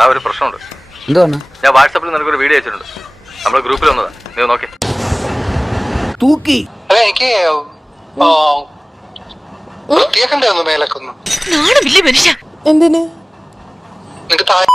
ദാ ഒരു പ്രശ്നമുണ്ട്. എന്താണ് ഞാൻ വാട്സാപ്പിൽ നിനക്കൊരു വീഡിയോ അയച്ചിട്ടുണ്ട്. നമ്മുടെ ഗ്രൂപ്പിൽ വന്നതാ. നീ നോക്കി. തൂക്കി. അല്ല എനിക്ക് ആ, വൃത്തിയാക്കണ്ടേ ഒന്ന് മേലൊക്കെ ഒന്ന് നാണമില്ലേ മനുഷ്യ? എന്തിന്? നിനക്ക് താഴെ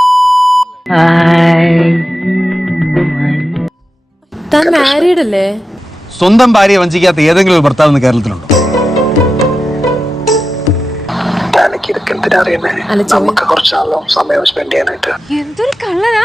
താൻ മാരീഡ് അല്ലേ? സ്വന്തം ഭാര്യയെ വഞ്ചിക്കാത്ത ഏതെങ്കിലും ഒരു ഭർത്താവ് കേരളത്തിലുണ്ടോ? എനിക്ക് ഇതൊക്കെ എന്തിനാ അറിയുന്നേ നമുക്ക് കുറച്ചാണല്ലോ സമയം സ്പെൻഡ് ചെയ്യാനായിട്ട്. എന്തൊരു കള്ളനാ?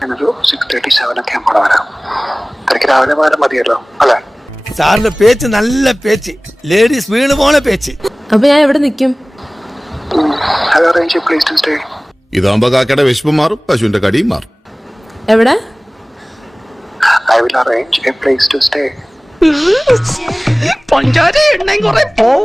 ഞാനൊരു സിക്സ് തേർട്ടി സെവൻ ഒക്കെ ആകുമ്പോൾ വരാം. എനിക്ക് രാവിലെ വരാൻ മതിയല്ലോ അല്ലേ? സാറിന്റെ പേച്ച് നല്ല പേച്ച്. ലേഡീസ് വീണ് പോണ പേച്ച്. അപ്പൊ ഞാൻ എവിടെ നിൽക്കും I arrange place to stay ഇതാകുമ്പോ കാക്കയുടെ വിശപ്പ് മാറും പശുവിന്റെ കടിയും മാറും. എവിടെ? I will arrange a place to stay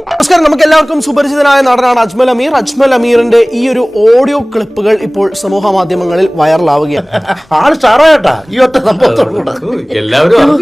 നമസ്കാരം. നമുക്ക് എല്ലാവർക്കും സുപരിചിതനായ നടനാണ് അജ്മൽ അമീർ. അജ്മൽ അമീറിന്റെ ഈ ഒരു ഓഡിയോ ക്ലിപ്പുകൾ ഇപ്പോൾ സമൂഹ മാധ്യമങ്ങളിൽ വൈറലാവുകയാണ്. ആൾ സ്റ്റാറായിട്ടാ ഈ ഒറ്റ സംഭവത്തോടുകൂടെ. എല്ലാവരും